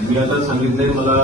मी आता सांगितलंय मला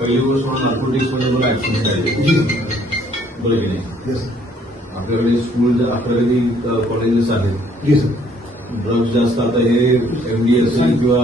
पहिली गोष्ट म्हणून नार्कोटिक्समध्ये मला ऍक्सिडेंट आहे. जी. बरोबर की नाही? आपल्याकडे स्कूल अकरावी कॉलेजेस आहेत. ड्रग्ज जास्त आता हे एमडी असेल किंवा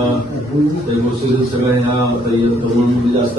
सगळ्या ह्या तरुणांमध्ये जास्त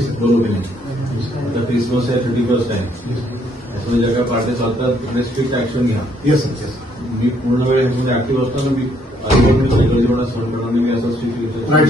सर बरोबर की नाही आता क्रिसमस आहे थर्टी फर्स्ट आहे त्याच्यामध्ये ज्या काही पार्ट्या चालतात तिकडे स्ट्रिक्ट ऍक्शन घ्या येस सर येस मी पूर्ण वेळ ह्याच्यामध्ये ऍक्टिव्ह असताना मी आजूबाजू मी सगळं जेवढा सहन करणार नाही मी असं right sir strict right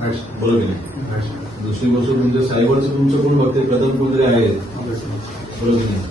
right sir बरोबर की नाही राईट सर दुसरी गोष्ट तुमच्या सायबरचं तुमचं कोण बघते? कदम कोणतरी आहे. बरोबर की नाही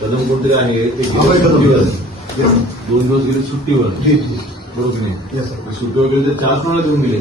कदम कोणतरी आहे ते अभय कदम. सुट्टीवर. आहे. येस दोन दिवस गेले सुट्टीवर. जी जी बरोबर की नाही येस सर सुट्टीवर गेले तर चार कोणाला देऊन गेले.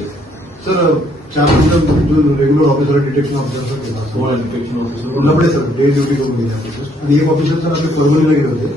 सर चार नंतर जो रेग्युलर ऑफिसर डिटेक्शन ऑफिसर केला इन्फेक्शन ऑफिसर लपडे सर डे ड्युटी करून गेले ऑफिसर आणि एक ऑफिसर सर आपले परभणीला गेले होते.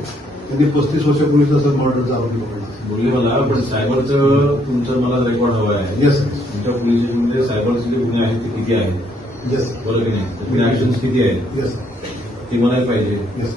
त्यांनी पस्तीस वर्षापूर्वीचा सर मर्डरचा आरोपी पकडला. बोलले मला पण सायबरचं तुमचं मला रेकॉर्ड हवं आहे. येस सर तुमच्या पोलीस स्टेशनमध्ये सायबरचे जे गुन्हे आहेत ते किती आहेत? येस बरोबर की नाही. त्याचे ऍक्शन्स किती आहेत? येस ते म्हणायला पाहिजे. येस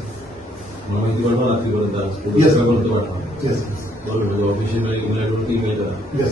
मला माहिती पाठवा रात्रीपर्यंत. आज Yes. पर्यंत पाठवा येस बरोबर ऑफिशियल ईमेल करून ईमेल करा. येस